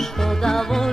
что довольно.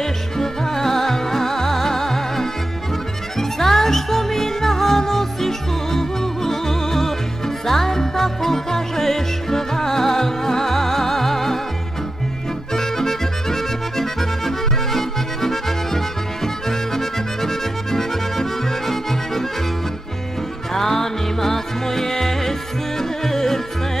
trzymasz moje serce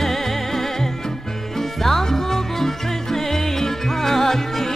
Za tobą przeżyj partii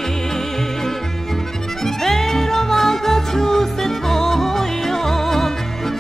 Twoją,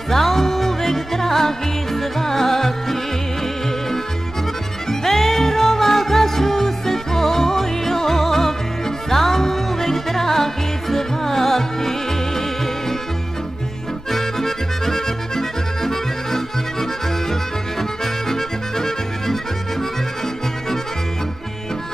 zaułek dragi zwati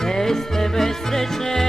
Jestem bezstreczny.